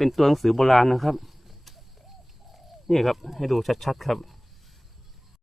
เป็นตัวหนังสือโบราณนะครับ นี่ครับ ให้ดูชัดๆครับ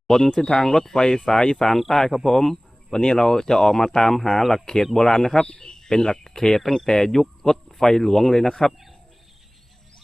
บนเส้นทางรถไฟสายอีสานใต้ครับผม วันนี้เราจะออกมาตามหาหลักเขตโบราณนะครับ เป็นหลักเขตตั้งแต่ยุครถไฟหลวงเลยนะครับ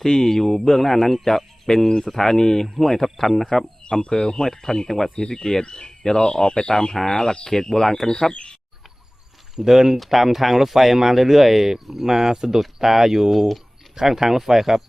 ที่อยู่เบื้องหน้านั้นจะเป็นสถานีห้วยทับทันนะครับอำเภอห้วยทับทันจังหวัดศรีสะเกษเดี๋ยวเราออกไปตามหาหลักเขตโบราณกันครับ เดินตามทางรถไฟมาเรื่อยๆ มาสะดุดตาอยู่ ข้างทางรถไฟครับ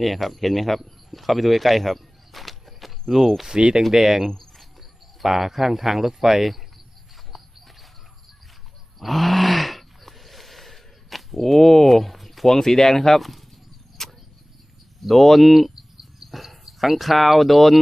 นี่ครับ เห็นไหมครับ เข้าไปดูใกล้ๆครับ ลูกสีแดงๆป่าข้างทางรถไฟอ้โอ้พวงสีแดงนะครับ โดนข้างคาวโดน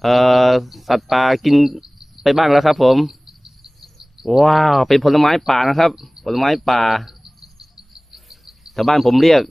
เอ่อสัตว์ป่ากินไปบ้างแล้วครับผม ว้าว เป็นผลไม้ป่านะครับ ผลไม้ป่า ชาวบ้านผมเรียก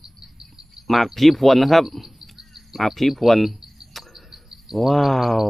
หมากผีพวนนะครับ หมากผีพวน ว้าว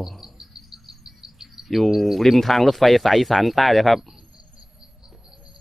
อยู่ริมทางรถไฟสายสานใต้เลยครับ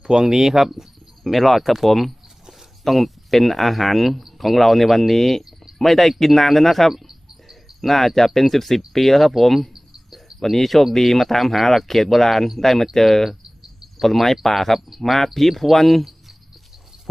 พวงนี้ครับ ไม่รอดครับผม ต้องเป็นอาหารของเราในวันนี้ ไม่ได้กินนานแล้วนะครับ น่าจะเป็นสิบสิบปีแล้วครับผม วันนี้โชคดีมาตามหาหลักเขตโบราณได้มาเจอผลไม้ป่าครับหมากผีพวน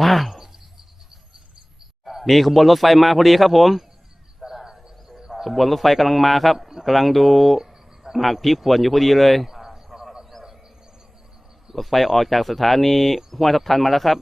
ว้าว มีขบวนรถไฟมาพอดีครับผม ขบวนรถไฟกำลังมาครับกำลังดูหมากผีพวนอยู่พอดีเลย รถไฟออกจากสถานีห้วยทับทันมาแล้วครับ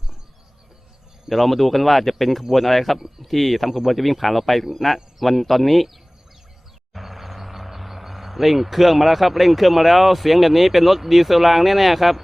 เดี๋ยวเรามาดูกันว่าจะเป็นขบวนอะไรครับ ที่ทำขบวนจะวิ่งผ่านเราไปณวันตอนนี้ เร่งเครื่องมาแล้วครับ เร่งเครื่องมาแล้ว เสียงแบบนี้เป็นรถดีเซลรางแน่ๆครับ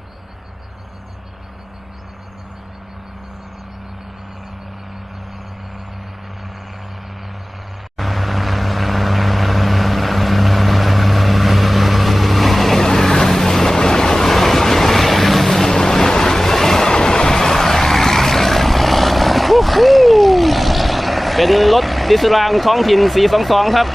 เป็นรถดิสรางท้องถิ่น422 ครับ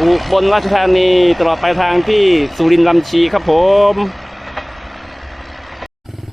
อุบลราชธานีตลอดไปทางที่สุรินทร์ลำชีครับผม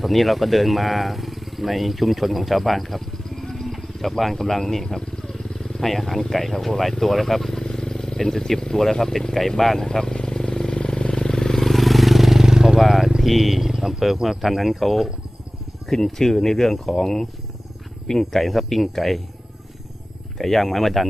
ตอนนี้เราก็เดินมาในชุมชนของชาวบ้านครับ ชาวบ้านกำลังนี่ครับ ให้อาหารไก่ครับโอ้หลายตัวแล้วครับ เป็นสิบตัวแล้วครับ เป็นไก่บ้านนะครับ เพราะว่าที่อำเภอห้วยทันนั้นเขาขึ้นชื่อในเรื่องของปิ้งไก่นะครับปิ้งไก่ ก่ย่างไม้มาดัน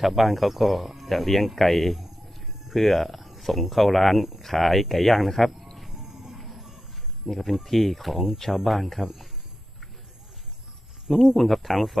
ชาวบ้านเขาก็จะเลี้ยงไก่เพื่อส่งเข้าร้านขายไก่ย่างนะครับ นี่ก็เป็นที่ของชาวบ้านครับนู้นครับทางรถไฟ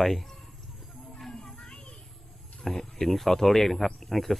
เห็นเสาโทรเลขนะครับ นั่นคือ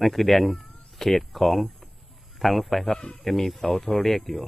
นั่นคือแดนเขตของทางรถไฟครับ จะมีเสาโทรเลขอยู่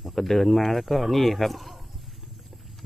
เราก็เดินมาแล้วก็นี่ครับ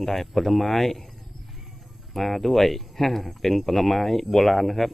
ได้ผลไม้มาด้วยเป็นผลไม้โบราณนะครับ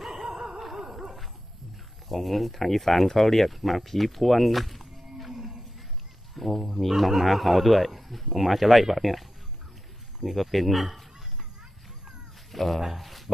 ของทางอีสานเขาเรียกหมากผีพวน โอ้มีน้องหมาเห่าด้วย น้องหมาจะไล่แบบเนี้ยนี่ก็เป็น เอ่อ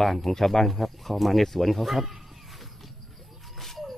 บ้านของชาวบ้านครับ เข้ามาในสวนเขาครับ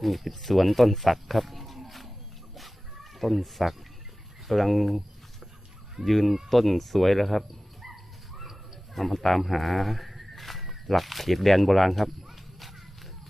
นี่เป็นสวนต้นสักครับ ต้นสักกำลังยืนต้นสวยแล้วครับ เรามาตามหาหลักเขตแดนโบราณครับ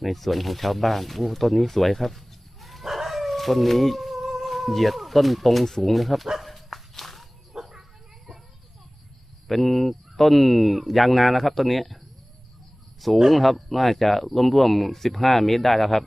ในสวนของชาวบ้านโอ้ต้นนี้สวยครับ ต้นนี้เหยียดต้นตรงสูงนะครับ เป็นต้นยางนานะครับต้นนี้ สูงครับ น่าจะร่วมๆสิบห้าเมตรได้แล้วครับ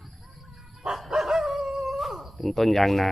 เป็นต้นยางนา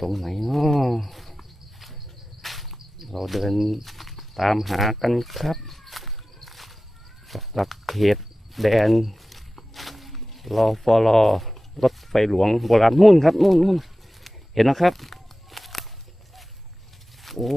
ตรงไหนเนาะเราเดิน ตามหากันครับกับหลักเขตแดนรอฟอรอรถไฟหลวงโบราณนู่นครับนู่นนู่นเห็นนะครับ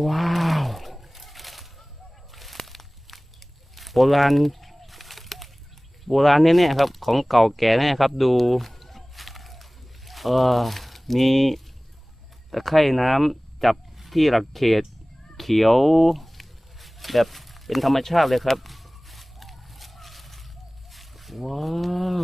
ว้าว โบราณ โบราณแน่ๆครับ ของเก่าแก่แน่ครับดู เออมีตะไคร่น้ำจับที่หลักเขตเขียว แบบเป็นธรรมชาติเลยครับ ว้าว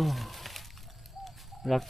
หลัก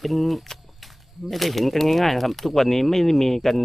เป็นไม่ได้เห็นกันง่ายๆนะครับ ทุกวันนี้ไม่ได้มีกัน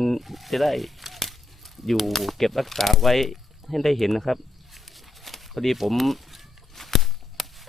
จะได้อยู่เก็บรักษาไว้ให้ได้เห็นนะครับ พอดีผม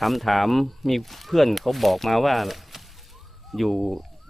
ถามถามมีเพื่อนเขาบอกมาว่า อยู่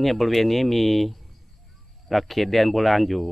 เนี่ยบริเวณนี้มีหลักเขตแดนโบราณอยู่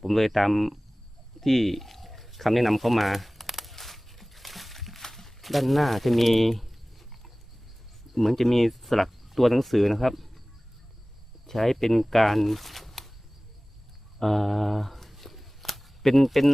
ผมเลยตามที่ คำแนะนำเข้ามา ด้านหน้าจะมี เหมือนจะมีสลักตัวหนังสือนะครับ ใช้เป็นการเออเป็นเป็น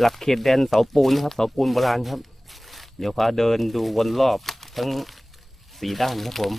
หลักเขตแดนเสาปูนนะครับเสาปูนโบราณครับ เดี๋ยวพาเดินดูวนรอบทั้งสี่ด้านครับผม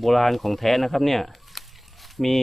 โบราณของแท้นะครับเนี่ย มี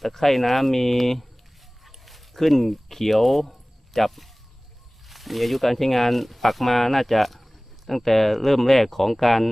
ตะไคร่น้ำมีขึ้นเขียวจับ มีอายุการใช้งานปักมาน่าจะตั้งแต่เริ่มแรกของการ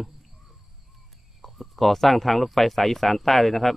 ก่อสร้างทางรถไฟสายอีสานใต้เลยนะครับ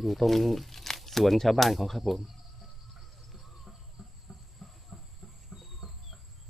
อยู่ตรงสวนชาวบ้านของครับผม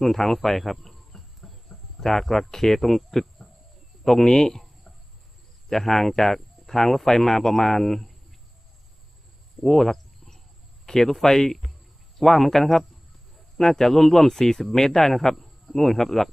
นู่นทางรถไฟครับ จากหลักเขตตรงจุดตรงนี้ จะห่างจาก ทางรถไฟมาประมาณ โอ้หลักเขตรถไฟกว้างเหมือนกันครับ น่าจะร่วมร่วมสี่สิบเมตรได้นะครับ นู่นครับหลัก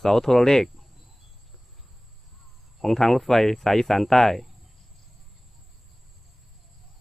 เสาโทรเลข ของทางรถไฟสายอีสานใต้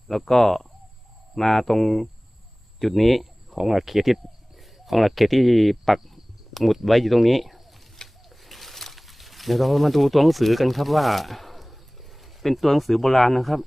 แล้วก็มาตรงจุดนี้ของหลักเขตที่ของหลักเขตที่ปักหมุดไว้อยู่ตรงนี้ เดี๋ยวเรามาดูตัวหนังสือกันครับว่า เป็นตัวหนังสือโบราณนะครับ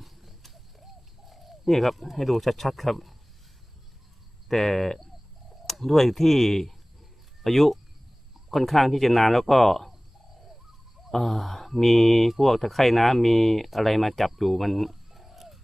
นี่ครับให้ดูชัดๆครับ แต่ด้วยที่อายุค่อนข้างที่จะนานแล้วก็มีพวกตะไคร่น้ำมีอะไรมาจับอยู่มัน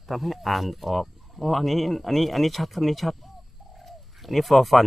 ทำให้อ่านออกอ๋ออันนี้ อันนี้ อันนี้ชัดครับนี้ชัด อันนี้ for fun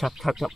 ชัดชัดครับ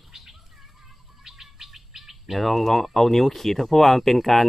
เดี๋ยวลองลองเอานิ้วขีดเพราะว่ามันเป็นการ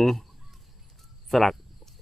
สลัก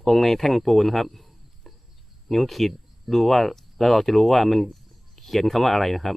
ลงในแท่งปูนครับ นิ้วขีดดูว่าแล้วเราจะรู้ว่ามันเขียนคำว่าอะไรนะครับ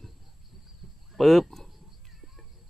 ปึ๊บ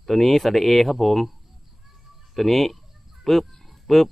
ตัวนี้สระเอครับผม ตัวนี้ปึ๊บปึ๊บ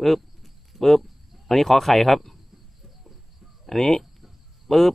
ปึ๊บปึ๊บอันนี้ขอไข่ครับ อันนี้ปึ๊บ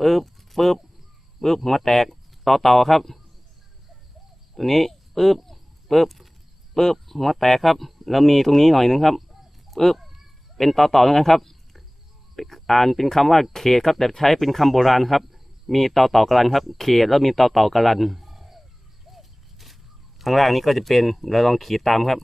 ปึ๊บปึ๊บปึ๊บหัวแตกต่อต่อครับ ตัวนี้ปึ๊บปึ๊บปึ๊บหัวแตกครับ แล้วมีตรงนี้หน่อยนึงครับ ปึ๊บเป็นต่อต่อเหมือนกันครับ อ่านเป็นคำว่าเขตครับ แต่ใช้เป็นคำโบราณครับ มีต่อต่อกรันครับ เขตแล้วมีต่อต่อกรัน ข้างล่างนี้ก็จะเป็นเราลองขีดตามครับ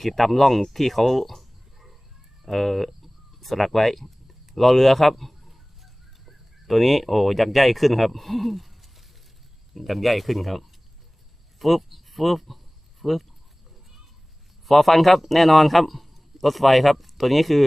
ขีดตามร่องที่เขาเออสลักไว้ รอเรือครับ ตัวนี้โอ้ยักษ์ใหญ่ขึ้นครับยักษ์ใหญ่ขึ้นครับฟึบฟึบฟึบฟอฟันครับ แน่นอนครับ รถไฟครับ ตัวนี้คือ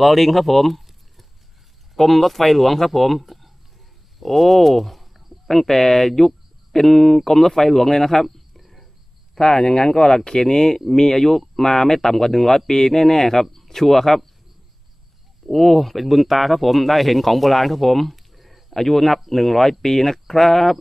ลอลิงครับผมกรมรถไฟหลวงครับผม โอ้ ตั้งแต่ยุคเป็นกรมรถไฟหลวงเลยนะครับ ถ้าอย่างนั้นก็หลักเขตนี้มีอายุมาไม่ต่ำกว่าหนึ่งร้อยปีแน่ๆครับ ชัวร์ครับโอ้เป็นบุญตาครับผมได้เห็นของโบราณครับผม อายุนับหนึ่งร้อยปีนะครับ